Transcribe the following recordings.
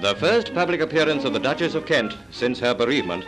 The first public appearance of the Duchess of Kent since her bereavement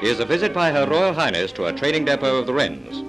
is a visit by Her Royal Highness to a training depot of the Wrens.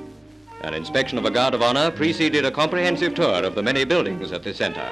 An inspection of a guard of honor preceded a comprehensive tour of the many buildings at the center.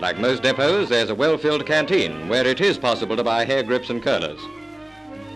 Like most depots, there's a well-filled canteen where it is possible to buy hair grips and curlers.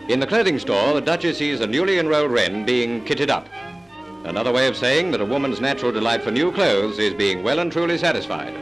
In the clothing store, the Duchess sees a newly enrolled Wren being kitted up. Another way of saying that a woman's natural delight for new clothes is being well and truly satisfied.